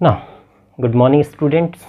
Now, good morning students.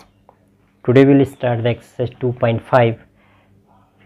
Today we will start the exercise 2.5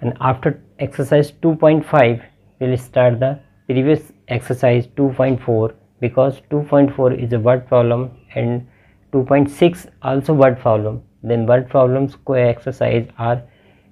and after exercise 2.5 we will start the previous exercise 2.4 because 2.4 is a word problem and 2.6 also word problem. Then word problems exercise are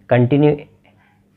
continue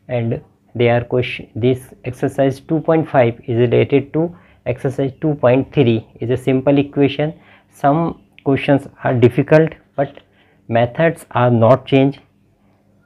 and they are question this exercise 2.5 is related to exercise 2.3 is a simple equation. Some questions are difficult but methods are not changed.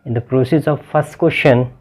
In the process of first question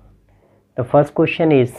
the first question is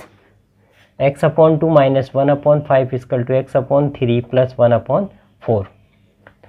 x upon 2 minus 1 upon 5 is equal to x upon 3 plus 1 upon 4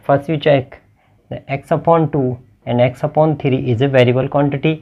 first you check the x upon 2 and x upon 3 is a variable quantity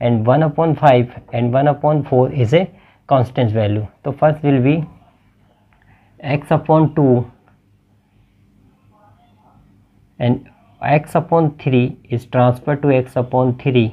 and 1 upon 5 and 1 upon 4 is a constant value. So first will be x upon 2 and x upon 3 is transferred to x upon 3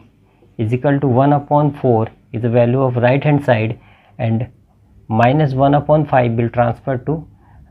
is equal to 1 upon 4 is the value of right hand side and minus 1 upon 5 will transfer to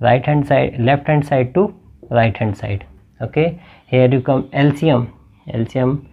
right hand side left hand side to right hand side. Okay? Here you come LCM LCM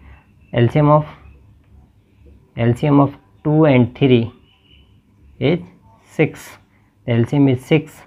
LCM of LCM of 2 and 3 is 6 the LCM is 6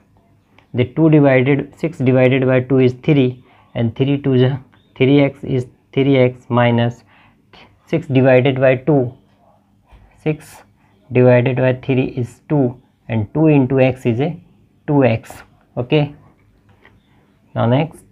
the 2 divided 6 divided by 2 is 3 and 3 to the 3x is 3x minus 6 divided by 2 6 divided by 3 is 2 and 2 into x is a 2x okay? Now next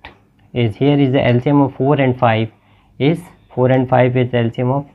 is here is the LCM of 4 and 5 is 4 and 5 is LCM of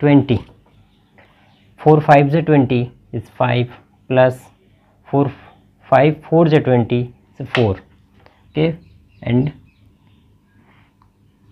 20 4 5 is 20 is 5 plus 4 5 4 is 20 is 4 okay? And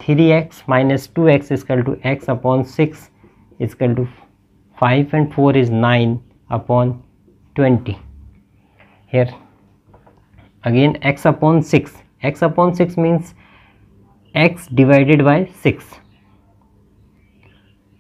3x minus 2x is equal to x upon 6 is equal to 5 and 4 is 9 upon 20 here again x upon 6 x upon 6 means x divided by 6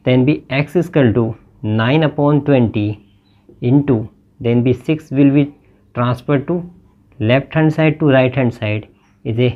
then be x is equal to 9 upon 20 into then be 6 will be transferred to left hand side to right hand side is a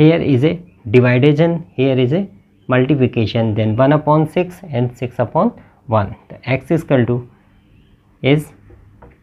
here is a division here is a multiplication then 1 upon 6 and 6 upon 1 the x is equal to is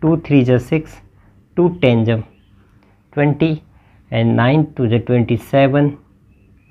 2 3 is 6 2 10 is 20 and 9 to the 27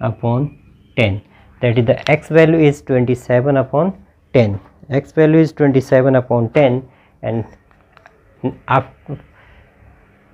upon 10 that is the x value is 27 upon 10 x value is 27 upon 10 and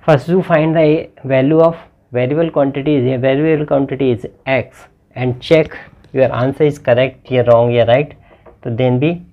first you find the value of variable quantity is a variable quantity is x. And check your answer is correct here wrong here right. So then be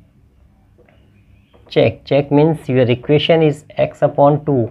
check. Check means your equation is x upon 2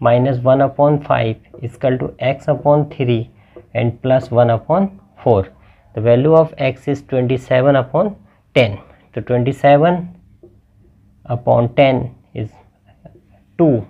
minus 1 upon 5 is equal to x upon 3 and plus 1 upon 4 the value of x is 27 upon 10 so 27 upon 10 is 2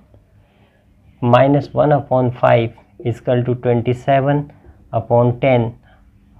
minus 1 upon 5 is equal to 27 upon 10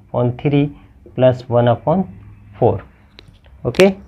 upon 3 plus 1 upon 4 okay?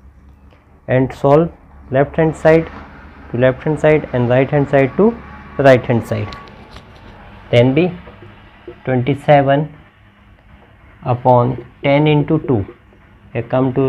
And solve left hand side to left hand side and right hand side to right hand side. Then be 27 upon 10 into 2 here come to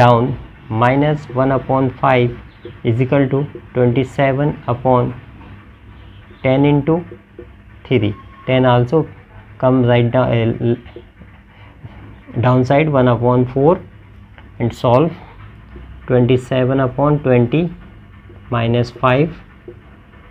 down minus 1 upon 5 is equal to 27 upon 10 into three ten also come right down side one upon four and solve twenty seven upon twenty minus five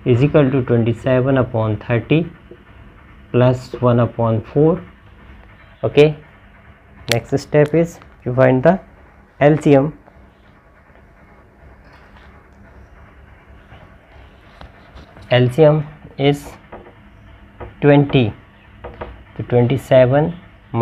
equal to twenty seven upon thirty plus one upon four okay next step is you find the LCM LCM is 20 तो 27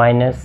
minus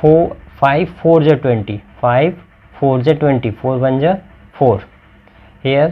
4 5 4 is 20 5 4 is 20 4 1 is 4 here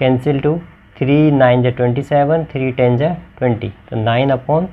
cancel to 3 9 is 27 3 10 is 20 so 9 upon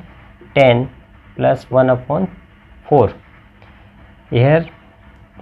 10 plus 1 upon 4 here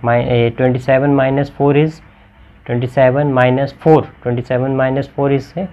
my uh, 27 minus 4 is 27 minus 4 27 minus 4 is uh,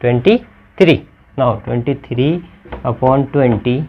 20 3 now 23 upon 20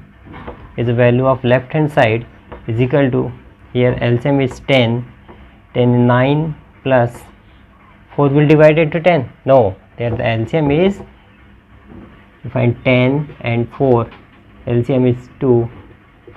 is the value of left hand side is equal to here LCM is 10 10 9 plus 4 will divide into 10 no there the LCM is you find 10 and 4 LCM is 2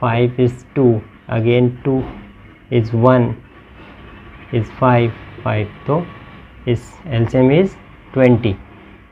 5 is 2 again 2 is 1 is 5 5 so is LCM is 20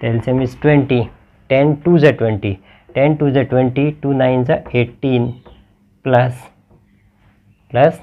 the LCM is 20 10 2 is 20 10 to the 20 2 9 are 18 plus plus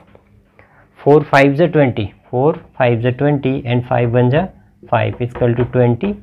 4 5 is 20 4 5 is 20 and 5 1 is 5 is equal to 20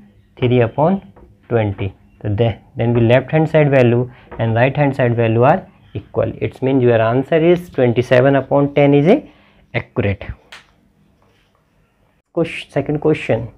3 upon 20 so the, then the left hand side value and right hand side value are equal. It means your answer is 27 upon 10 is a accurate. Question, second question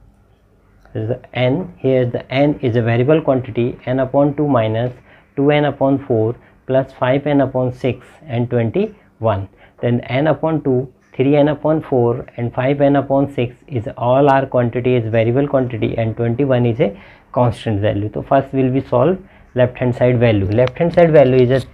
the n. Here the n is a variable quantity n upon 2 minus 2n upon 4 plus 5n upon 6 and 21 then n upon 2 3n upon 4 and 5n upon 6 is all our quantity is variable quantity and 21 is a constant value. So first will be solve left hand side value. Left hand side value is a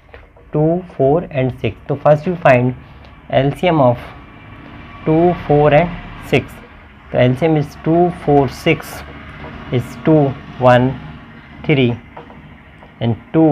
2 4 and 6 so first you find LCM of 2 4 and 6 so LCM is 2 4 6 is 2 1 3 and 2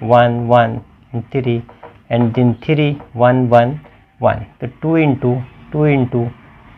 1 1 and 3 and then 3 1 1 1 so 2 into 2 into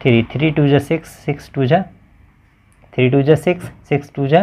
3 3 2 is 6 6 2 is 3 2 is 6 6 2 is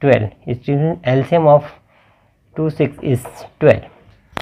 12 it's LCM of 2 6 is 12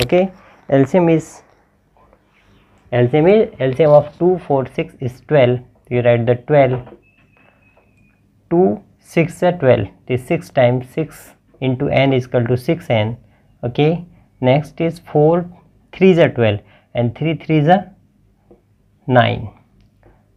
okay? LCM is LCM is LCM of 2 4 6 is 12 you write the 12 2 6 is 12 this 6 times 6 into n is equal to 6n okay? Next is 4 3 is a 12 and 3 3 is a 9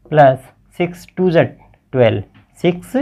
plus 6 2 is a 12 6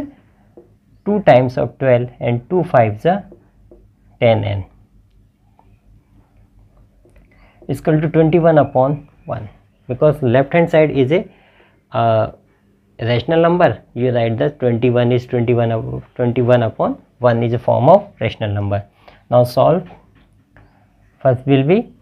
2 times of 12 and 2 5 is a 10n is equal to 21 upon 1 because left hand side is a uh, rational number you write the 21 is 21 21 upon 1 is a form of rational number. Now solve. First will be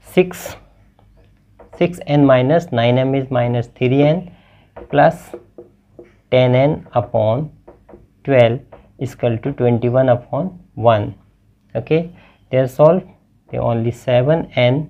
6 6n minus 9m is minus 3n plus 10n upon 12 is equal to 21 upon 1 okay? They are the only 7n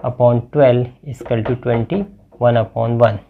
upon 12 is equal to 21 upon 1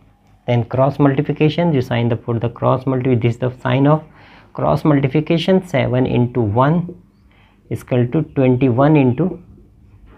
then cross multiplication you sign the for the cross multiplication this is the sign of cross multiplication 7 into 1 is equal to 21 into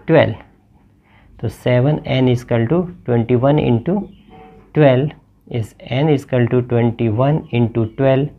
12 so 7 n is equal to 21 into 12 is n is equal to 21 into 12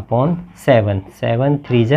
upon 7 7 3 is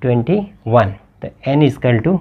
21 the n is equal to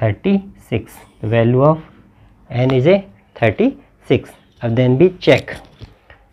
36 the value of n is a 36 and then we check.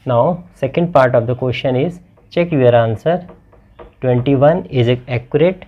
Now second part of the question is check your answer. 21 is accurate?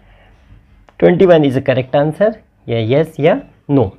21 is a correct answer. Yeah yes yeah no.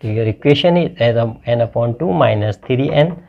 So your equation is as n upon 2 minus 3n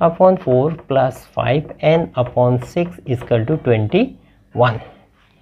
upon 4 plus 5n upon 6 is equal to 21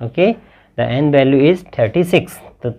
okay? The n value is 36 so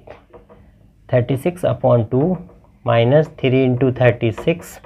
36 upon 2 minus 3 into 36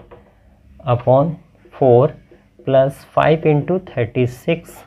upon 4 plus 5 into 36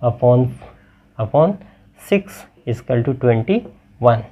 upon upon 6 is equal to 21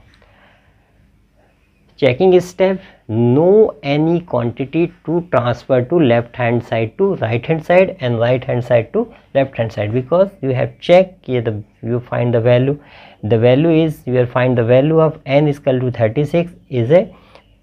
checking step know any quantity to transfer to left hand side to right hand side and right hand side to left hand side because you have checked here the you find the value. The value is you will find the value of n is equal to 36 is a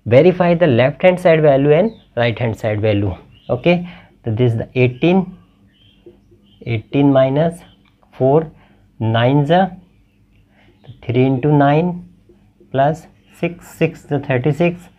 verify the left hand side value and right hand side value. Okay? So this is the 18 18 minus 4 9 is 3 into 9 plus 6 6 the 36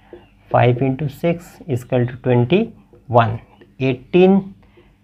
5 into 6 is equal to 21 18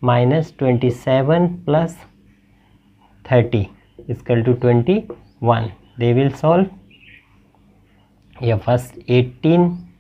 minus 27 plus 30 is equal to 21 they will solve here first 18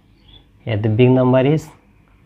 here the big number is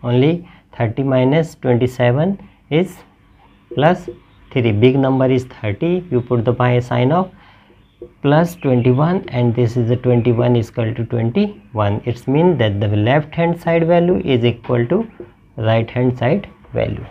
only 30 minus 27 is plus 3 big number is 30 you put the pi sign of plus 21 and this is the 21 is equal to 21 it means that the left hand side value is equal to right hand side value.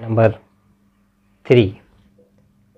Number 3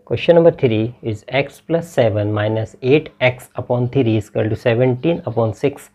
question number 3 is x plus 7 minus 8x upon 3 is equal to 17 upon 6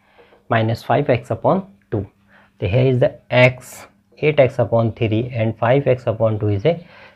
minus 5x upon 2 so here is the x 8x upon 3 and 5x upon 2 is a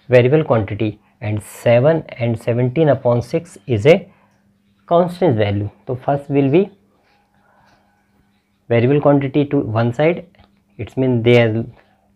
variable quantity and 7 and 17 upon 6 is a constant value. So first will be variable quantity to one side. It means they are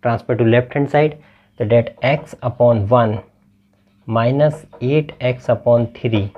transferred to left hand side. So that x upon 1 minus 8x upon 3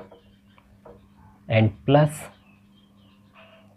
and plus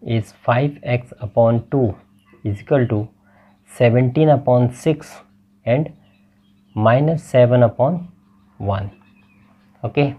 is 5x upon 2 is equal to 17 upon 6 and minus 7 upon 1 okay.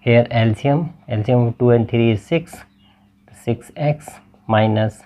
Here LCM LCM of 2 and 3 is 6 6x minus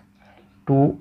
2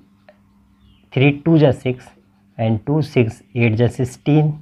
3 2 just 6 and 2 6 8 just 16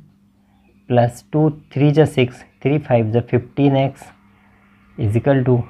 plus 2 3 just 6 3 5 just 15x is equal to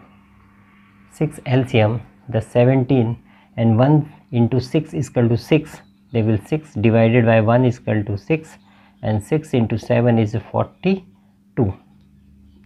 6 LCM the 17 and 1 into 6 is equal to 6 they will 6 divided by 1 is equal to 6 and 6 into 7 is 42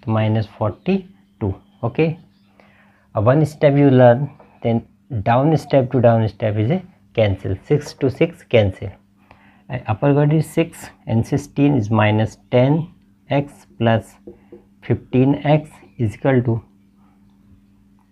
minus 42 okay? A one step you learn then down step to down step is a cancel. 6 to 6 cancel. And upper guard is 6 and 16 is minus 10 x plus 15x is equal to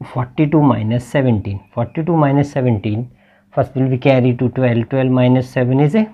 42 minus 17 42 minus 17 first will be carried to 12 12 minus 7 is a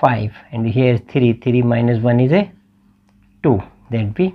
5 and here 3 3 minus 1 is a 2 that be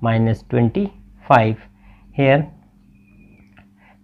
minus 25 here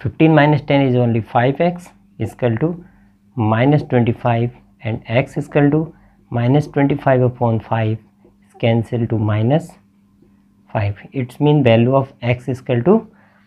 15 minus 10 is only 5x is equal to minus 25 and x is equal to minus 25 upon 5 is cancelled to minus 5 its mean value of x is equal to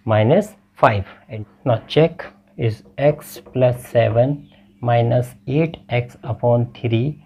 minus 5 and now check is x plus 7 minus 8x upon 3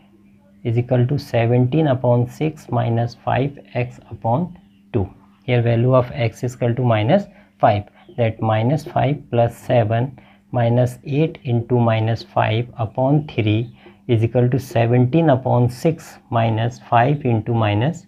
is equal to 17 upon 6 minus 5x upon 2 here value of x is equal to minus 5 that minus 5 plus 7 minus 8 into minus 5 upon 3 is equal to 17 upon 6 minus 5 into minus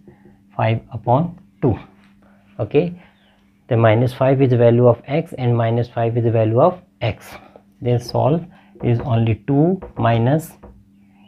5 upon 2 okay the minus 5 is the value of x and minus 5 is the value of x. Then solve is only 2 minus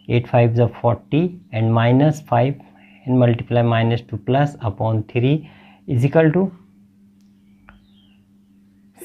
8 5 is 40 and minus 5 and multiply minus 2 plus upon 3 is equal to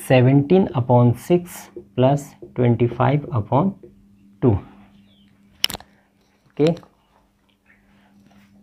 17 upon 6 plus 25 upon 2 okay.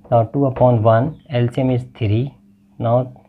Now 2 upon 1 LCM is 3 now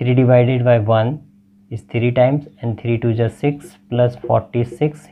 3 divided by 1 is 3 times and 3 to just 6 plus 46 is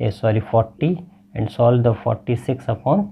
eh, sorry 40 and solve the 46 upon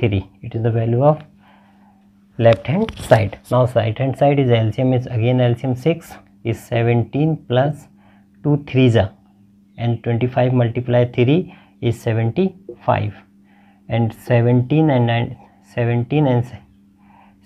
3 it is the value of left hand side. Now right hand side is LCM is again LCM 6 is 17 plus 2 3s and 25 multiply 3 is 75 and 17 and 9, 17 and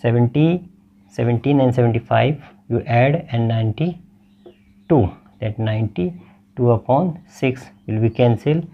70 17 and 75 you add and 92 that 92 upon 6 will be cancelled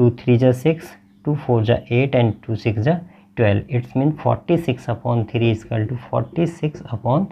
2 3 ja 6 2 4 ja 8 and 2 6 ja 12 it means 46 upon 3 is equal to 46 upon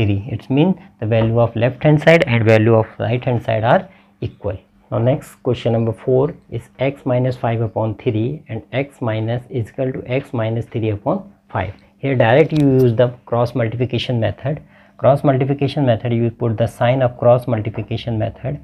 3 it means the value of left hand side and value of right hand side are equal. Now next question number 4 is x minus 5 upon 3 and x minus is equal to x minus 3 upon 5 here direct you use the cross multiplication method cross multiplication method you put the sign of cross multiplication method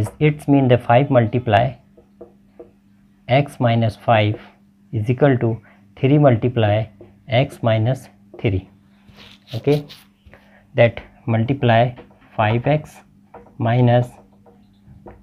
is it mean the 5 multiply x minus 5 is equal to 3 multiply x minus 3 okay? That multiply 5x minus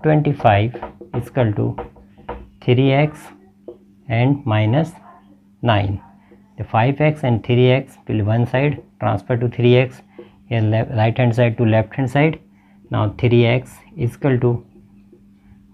25 is equal to 3x and minus 9 the 5x and 3x will one side transfer to 3x here right hand side to left hand side. Now 3x is equal to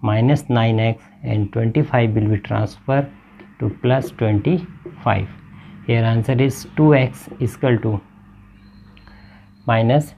minus 9x and 25 will be transferred to plus 25 here answer is 2x is equal to minus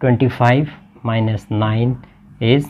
25 minus 9 is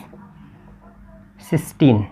16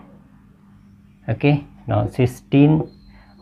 okay? Now 16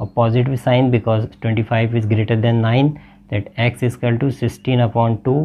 a positive sign because 25 is greater than 9 that x is equal to 16 upon 2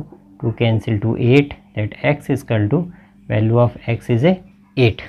2 cancel to 8 that x is equal to value of x is a 8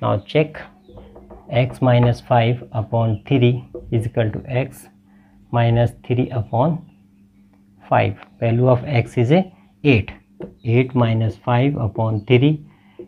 now check x minus 5 upon 3 is equal to x minus 3 upon 5 value of x is a 8 8 minus 5 upon 3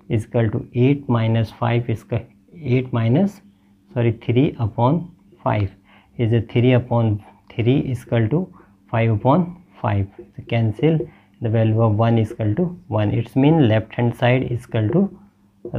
is equal to 8 minus 5 is 8 minus sorry 3 upon 5 is a 3 upon 3 is equal to 5 upon 5 so cancel. The value of 1 is equal to 1 it's mean left hand side is equal to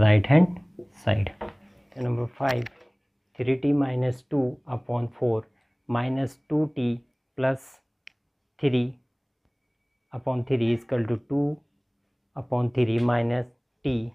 right hand side. So number 5 3t minus 2 upon 4 minus 2t plus 3 upon 3 is equal to 2 upon 3 minus t.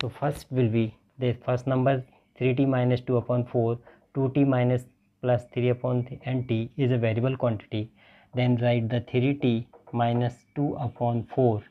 So first will be the first number 3t minus 2 upon 4 2t minus plus 3 upon and t is a variable quantity. Then write the 3t minus 2 upon 4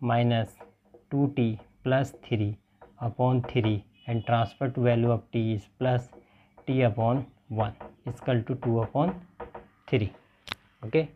minus 2t plus 3 upon 3 and transfer to value of t is plus t upon 1 is equal to 2 upon 3 okay?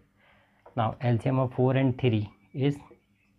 Now LCM of 4 and 3 is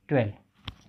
12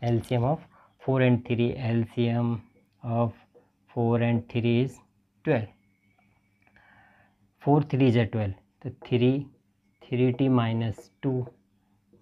LCM of 4 and 3 LCM of 4 and 3 is 12 4 3 is a 12 so 3 3t minus 2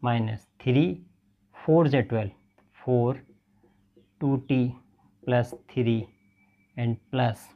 minus 3 4 is a 12 4 2t plus 3 and plus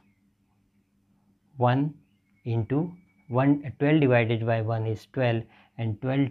1 into 1 12 divided by 1 is 12 and 12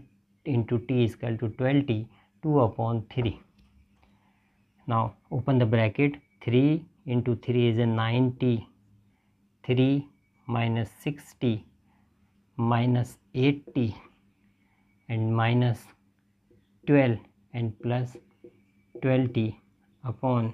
into t is equal to 12t 2 upon 3 now open the bracket. 3 into 3 is a 9t 3 minus 6t minus 8t and minus 12 and plus 12t upon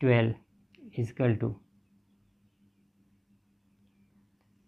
12 is equal to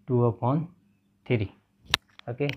2 upon 3 okay?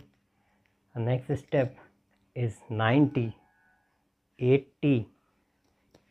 The next step is 9t 8t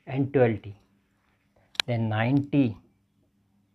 and 12t then 9t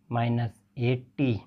minus 8t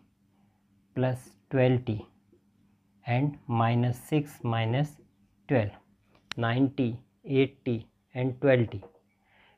plus 12t and minus 6 minus 12 9t 8t and 12t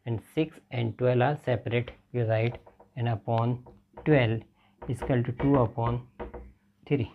and 6 and 12 are separate you write and upon 12 is equal to 2 upon 3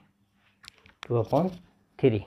2 upon 3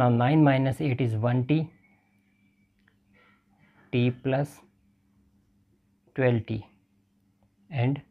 now 9 minus 8 is 1t t plus 12t and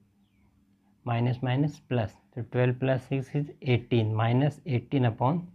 minus minus plus. So 12 plus 6 is 18 minus 18 upon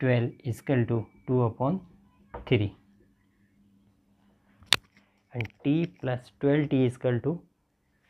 12 is equal to 2 upon 3 and t plus 12t is equal to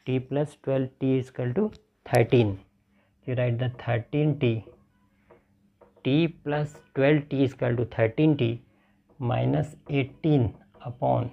t plus 12t is equal to 13 you write the 13t t. Plus 12t is equal to 13t minus 18 upon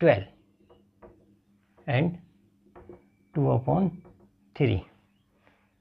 12 and 2 upon 3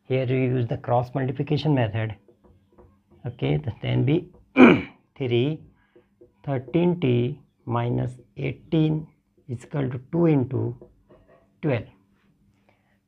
here we use the cross multiplication method okay then be 3 13t minus 18 is equal to 2 into 12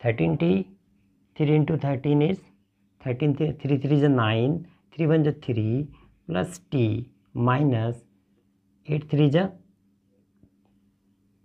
13t 3 into 13 is 13 3 3 is a 9 3 1 is 3 plus t minus 8 3 is a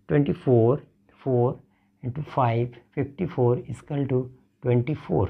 24 4 into 5 54 is equal to 24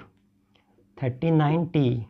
39t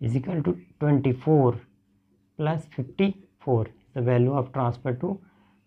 is equal to 24 plus 54 the value of transfer to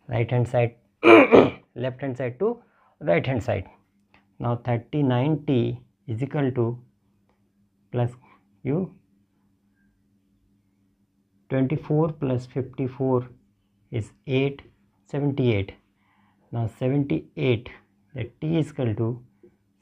right hand side left hand side to right hand side. Now 39t is equal to plus u 24 plus 54 is 8 78 now 78 that t is equal to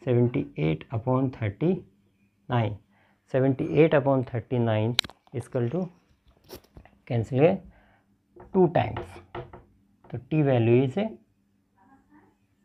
78 upon 39 78 upon 39 is equal to cancel here 2 times. So t value is a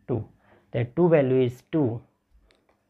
2 that 2 value is 2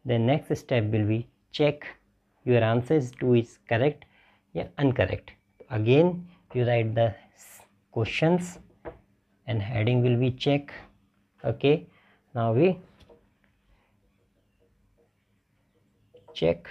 the next step will be check. Your answer is 2 is correct or incorrect. Again you write the questions and heading will be check. Okay now we check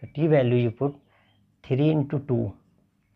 the t value you put 3 into 2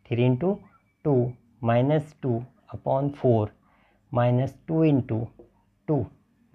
3 into 2 minus 2 upon 4 minus 2 into 2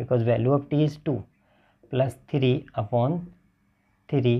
because value of t is 2 plus 3 upon 3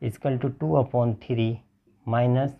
is equal to 2 upon 3 minus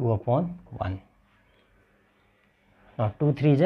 2 upon 1 now 2 3 is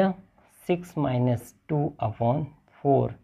6 minus 2 upon 4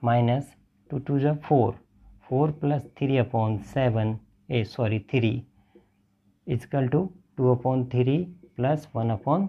minus 2 2 is 4 4 plus 3 upon 7 eh, sorry 3 is equal to 2 upon 3 plus 1 upon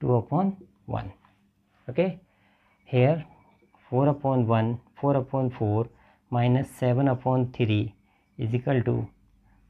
2 upon 1 okay? Here 4 upon 1 4 upon 4 minus 7 upon 3 is equal to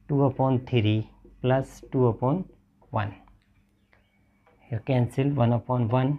2 upon 3 plus 2 upon 1 here cancel 1 upon 1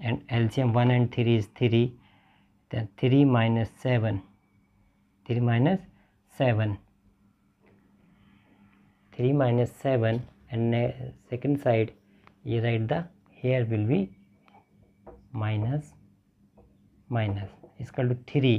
and LCM 1 and 3 is 3 then 3 minus 7 3 minus 7 3 minus 7 and second side you write the here will be minus minus is equal to 3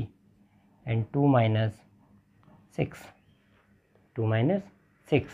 and 2 minus 6 2 minus 6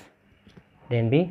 then be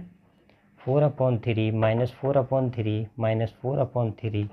4 upon 3 minus 4 upon 3 minus 4 upon 3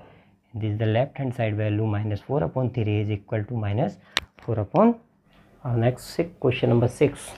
this is the left hand side value minus 4 upon 3 is equal to minus 4 upon uh, next question number 6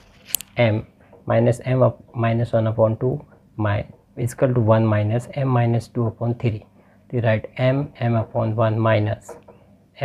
m minus m up minus 1 upon 2 my is equal to 1 minus m minus 2 upon 3 we write m m upon 1 minus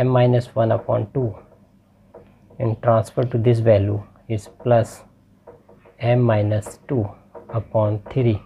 m minus 1 upon 2 and transfer to this value is plus m minus 2 upon 3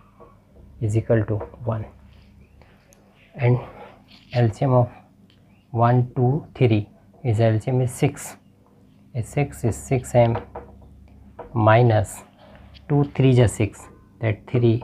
is equal to 1 and LCM of 1 2 3 is LCM is 6 is 6 is 6m minus 2 3 is 6 that 3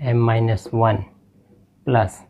m minus 1 plus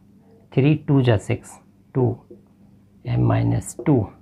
3 2 is 6 2 m minus 2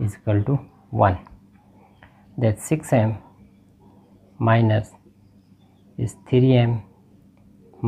is equal to 1 that 6m minus is 3m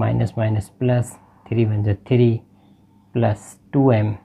minus minus plus 3 1 is 3 plus 2m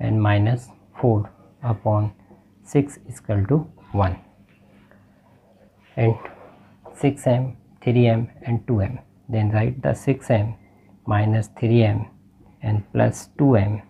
and minus 4 upon 6 is equal to 1 and 6m 3m and 2m then write the 6m minus 3m and plus 2m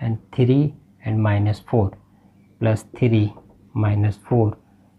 and 3 and minus 4 plus 3 minus 4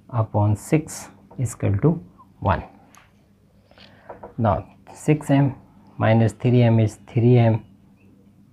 upon 6 is equal to 1 now 6m minus 3m is 3m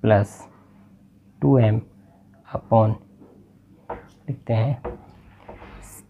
plus two M upon लिखते हैं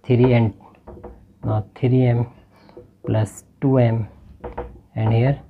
three and not three M plus two M and here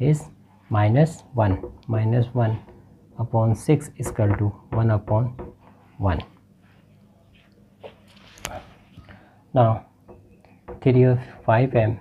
is minus one minus one upon six equal to one upon one ना three of five M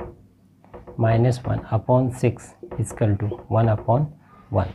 minus one upon six equal to one upon one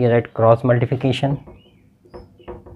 here at cross multiplication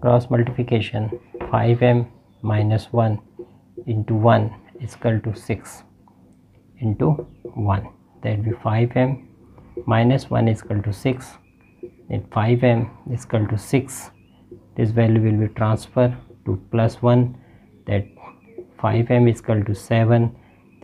cross multiplication 5m minus 1 into 1 is equal to 6 into 1 that will be 5m minus 1 is equal to 6 then 5m is equal to 6 this value will be transferred to plus 1 that 5m is equal to 7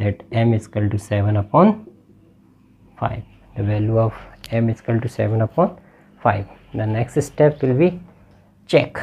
that m is equal to 7 upon 5 the value of m is equal to 7 upon 5 the next step will be check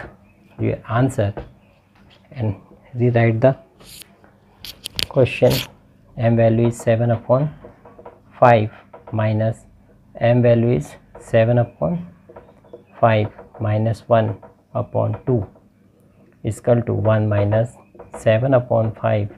your answer and rewrite the question. M value is 7 upon 5 minus m value is 7 upon 5 minus 1 upon 2 is equal to 1 minus 7 upon 5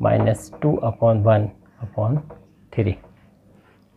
minus 2 upon 1 upon 3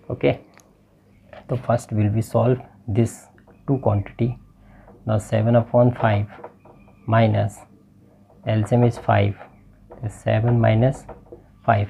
okay. So first will be solve this two quantity. Now 7 upon 5 minus LCM is 5 is 7 minus 5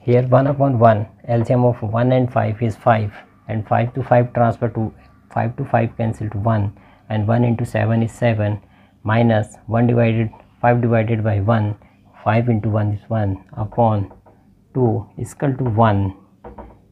here 1 upon 1 LCM of 1 and 5 is 5 and 5 to 5 transfer to 5 to 5 cancel to 1 and 1 into 7 is 7 minus 1 divided 5 divided by 1 5 into 1 is 1 upon 2 is equal to 1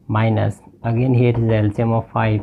minus. Again here is LCM of 5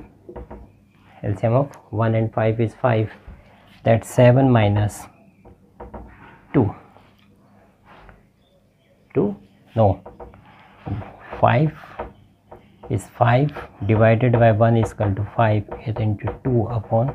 LCM of 1 and 5 is 5 that's 7 minus 2 2 no. 5 is 5 divided by 1 is equal to 5 is into 2 upon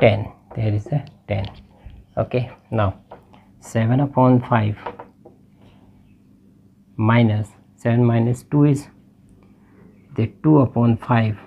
10 there is a 10 okay now 7 upon 5 minus 7 minus 2 is the 2 upon 5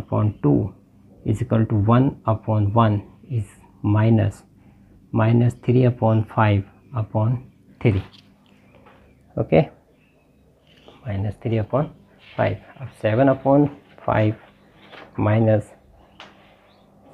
upon 2 is equal to 1 upon 1 is minus minus 3 upon 5 upon 3 okay? Minus 3 upon 5 of 7 upon 5 minus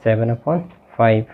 7 upon 5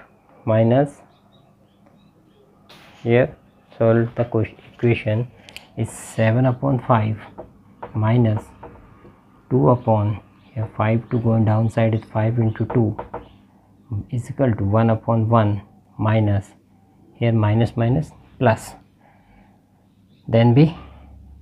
minus here. Solve the equation is 7 upon 5 minus 2 upon here 5 to going downside is 5 into 2 is equal to 1 upon 1 minus here minus minus plus. Then be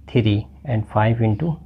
3 and 5 into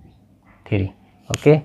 3 okay?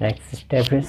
Next step is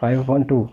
5 upon 2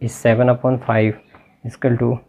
is 7 upon 5 is equal to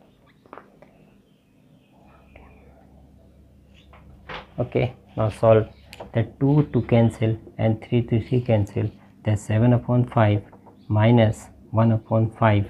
okay now solve the 2 to cancel and 3 to 3 cancel that's 7 upon 5 minus 1 upon 5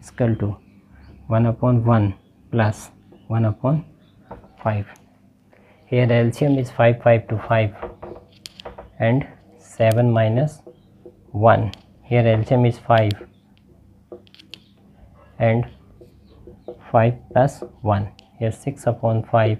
is equal to 1 upon 1 plus 1 upon 5 here the LCM is 5 5 to 5 and 7 minus 1 here LCM is 5 and 5 plus 1 here 6 upon 5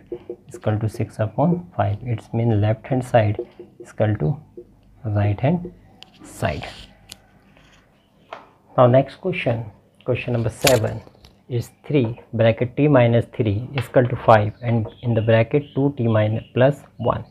is equal to 6 upon 5 it's mean left hand side is equal to right hand side. Now next question. Question number 7 is 3 bracket t minus 3 is equal to 5 and in the bracket 2t minus plus 1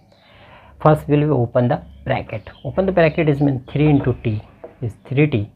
first will we open the bracket? Open the bracket is mean 3 into t is 3t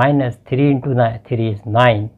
minus 3 into 9 3 is 9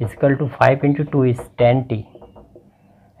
is equal to 5 into 2 is 10t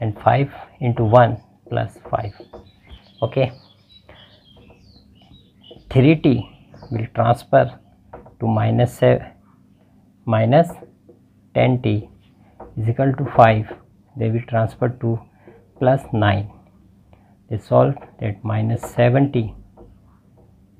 and 5 into 1 plus 5 okay. 3t will transfer to minus 7 minus 10t is equal to 5 they will transfer to plus 9 they solve that minus 70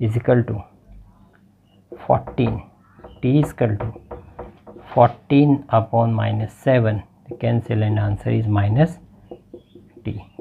is equal to 14 t is equal to 14 upon minus 7 they cancel and answer is minus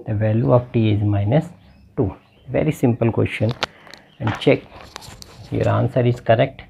the value of t is minus 2 very simple question. And check. Your answer is correct.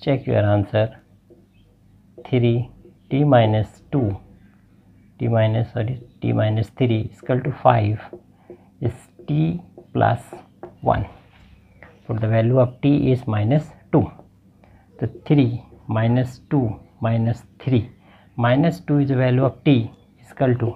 Check your answer. 3 t minus 2 t minus sorry t minus 3 is equal to 5 is t plus 1 so the value of t is minus 2 the 3 minus 2 minus 3 minus 2 is the value of t is equal to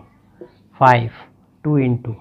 5 2 into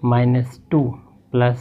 minus 2 plus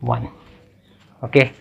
1 okay?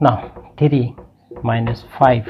Now 3 minus 5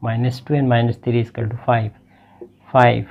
minus 2 and minus 3 is equal to 5 5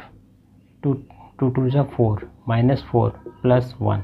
2 2 2 is a 4 minus 4 plus 1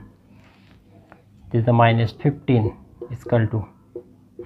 this is the minus 15 is equal to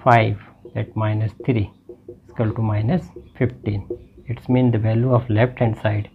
5 that minus 3 is equal to minus 15 it's mean the value of left hand side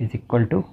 is equal to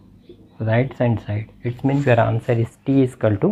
right hand side. It means your answer is t is equal to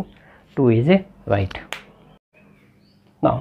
2 is a right. Now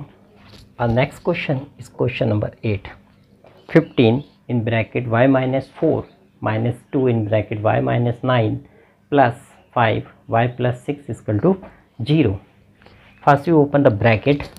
our next question is question number 8 15 in bracket y minus 4 minus 2 in bracket y minus 9 plus 5 y plus 6 is equal to 0 first you open the bracket.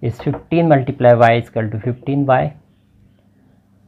Is 15 multiply y is equal to 15 y?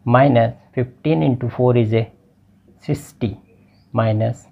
Minus 15 into 4 is a 60 minus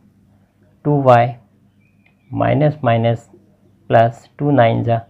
2y minus minus plus 2 9s are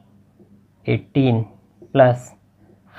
18 plus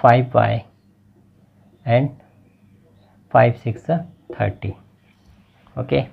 5y and 5 6 are 30 okay.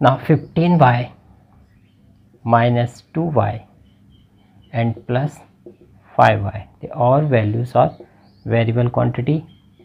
Now 15y minus 2y and plus 5y the all values are variable quantity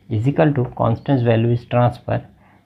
is equal to constants value is transfer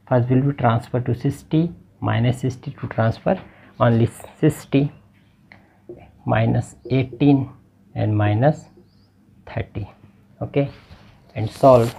first will be transfer to 60 minus 60 to transfer only 60 minus 18 and minus 30 okay? And solve.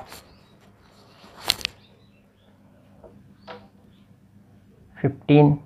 Fifteen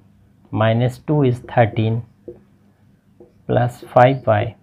minus two is thirteen plus five y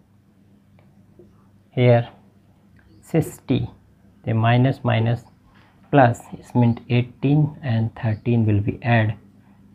here 60 the minus minus plus is meant 18 and 13 will be add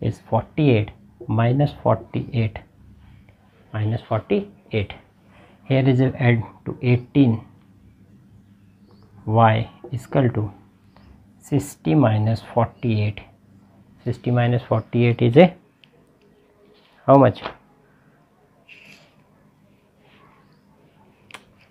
is 48 minus 48 minus 48 here is a add to 18 y is equal to 60 minus 48 60 minus 48 is a how much?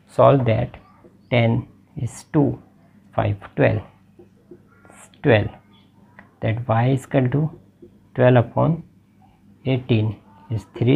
Solve that. 10 is 2 5 12 12 that y is equal to 12 upon 18 is 3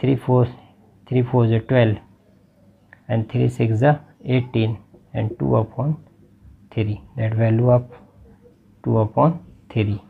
3 4 3 4 is 12 and 3 6 is 18 and 2 upon 3 that value of 2 upon 3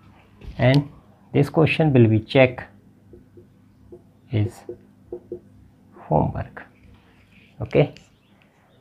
and this question will be check is homework okay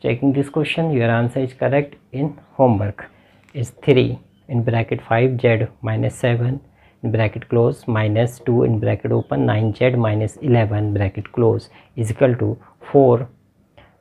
checking this question your answer is correct in homework is 3 in bracket 5z minus 7 in bracket close minus 2 in bracket open 9z minus 11 bracket close is equal to 4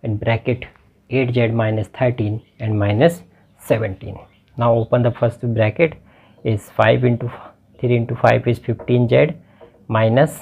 in bracket 8z minus 13 and minus 17 now open the first bracket is 5 into 3 into 5 is 15z minus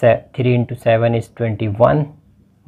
3 into 7 is 21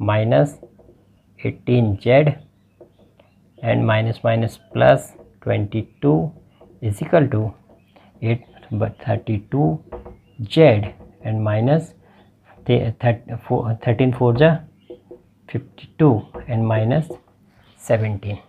minus 18z and minus minus plus 22 is equal to 8 but 32 z and minus 13 4 ja 52 and minus 17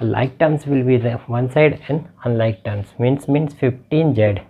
like terms will be the one side and unlike terms. Means means 15 z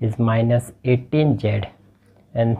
is minus 18 z and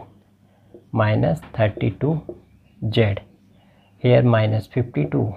minus 32 z. Here minus 52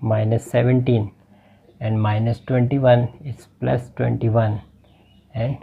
minus 17 and minus 21 is plus 21 and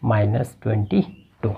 minus 22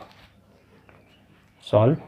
solve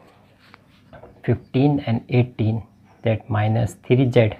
15 and 18 that minus 3z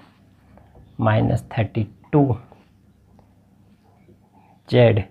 minus 32 z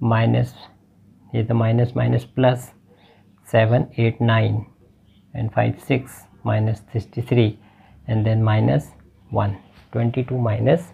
minus is the minus minus plus 7 8 9 and 5 6 minus 63 and then minus 1 22 minus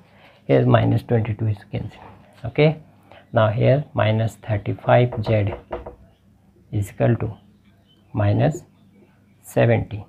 here minus 22 is cancelled. Okay? Now here minus 35 z is equal to minus 70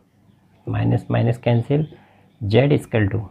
minus minus cancel z is equal to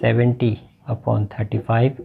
70 upon 35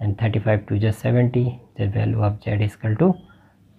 and 35 to just 70 the value of z is equal to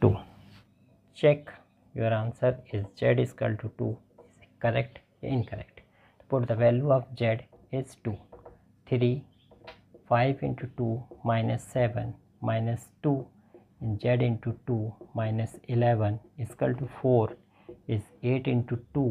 2 check. Your answer is z is equal to 2 is correct? Incorrect. Put the value of z is 2 3 5 into 2 minus 7 minus 2 in z into 2 minus 11 is equal to 4 is 8 into 2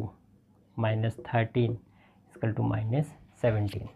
minus 13 is equal to minus 17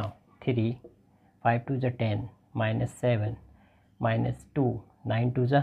now 3 5 to the 10 minus 7 minus 2 9 to the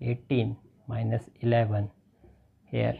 18 minus 11 here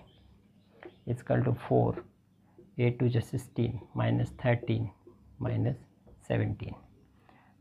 is equal to 4 8 to the 16 minus 13 minus 17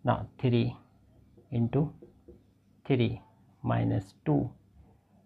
now 3 into 3 minus 2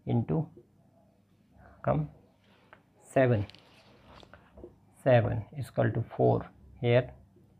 into come 7 7 is equal to 4 here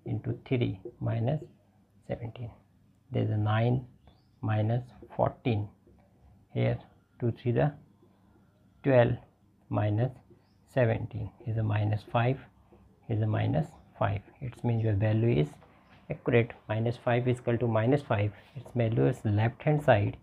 into 3 minus 17 there is a 9 minus 14 here 2 3 the 12 minus 17 is a minus 5 is a minus 5 it means your value is accurate. Minus 5 is equal to minus 5 its value is left hand side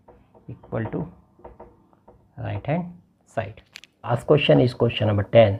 equal to right hand side. Last question is question number 10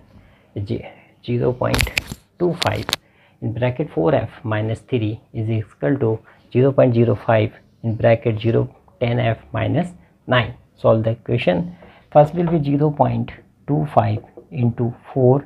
0 0.25 in bracket 4f minus 3 is equal to 0 0.05 in bracket 0 10f minus 9 solve the equation. First will be 0 0.25 into 4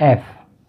f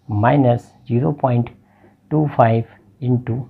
minus 0.25 into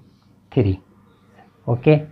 3 okay?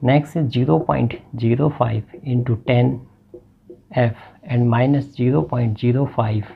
Next is 0.05 into 10 f and minus 0.05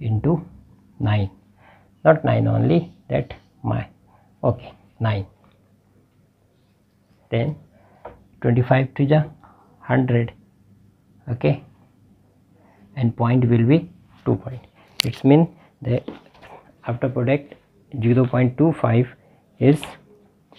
into 9 not 9 only that my okay 9 then 25 to the 100 okay? And point will be 2 point. It's mean the after product 0.25 is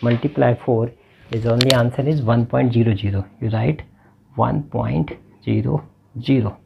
multiply 4 is only answer is 1.00 you write 1.00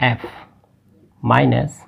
f minus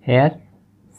here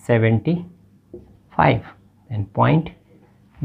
75 and point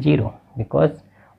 0 because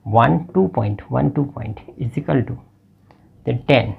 1 2 point 1 2 point is equal to the 10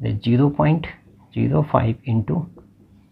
the 0 0.05 into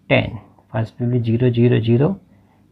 10 first will be 0 0 0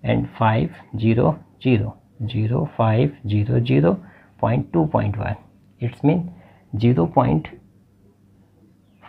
and 5 0 0 0 5 0 0 point 2 point 1 it's mean 0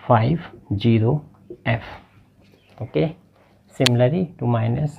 0.50 f. Okay? Similarly to minus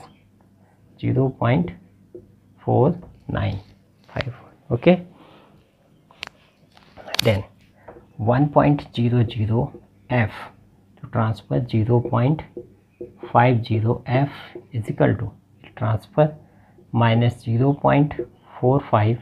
0 0.495 okay? Then 1.00 f to transfer 0 0.50 f is equal to transfer minus 0.45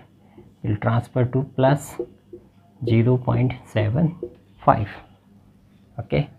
will transfer to plus 0.75 okay?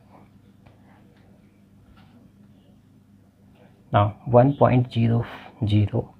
Now 1.00 0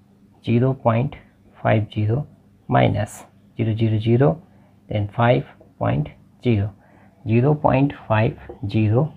0.50 minus 0 0 0 then 5.0 0.50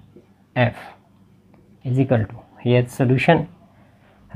f is equal to here solution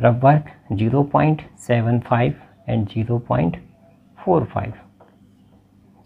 rough work 0.75 and 0.45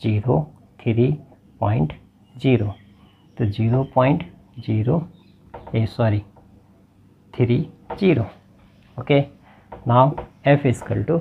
0 3.0 तो 0 0.0 eh, sorry 30 okay now f is equal to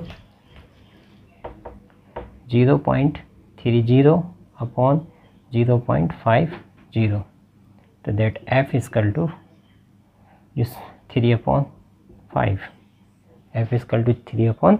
0 0.30 upon 0 0.50 so that f is equal to is 3 upon 5 f is equal to 3 upon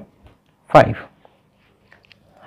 5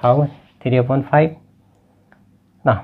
how? 3 upon 5 now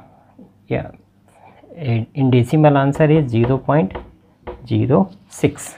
yeah. In decimal answer is 0 0.06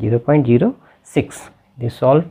0 0.06 they solve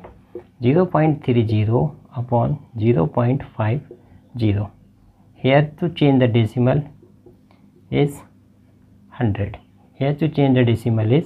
0 0.30 upon 0 0.50 here to change the decimal is 100 here to change the decimal is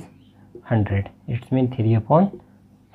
100 it means 3 upon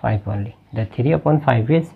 5 only. The 3 upon 5 is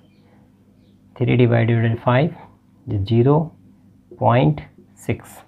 3 divided by 5 is 0 0.6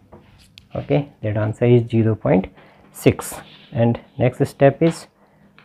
okay that answer is 0 0.6 and next step is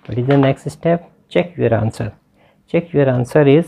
what is the next step? Check your answer. Check your answer is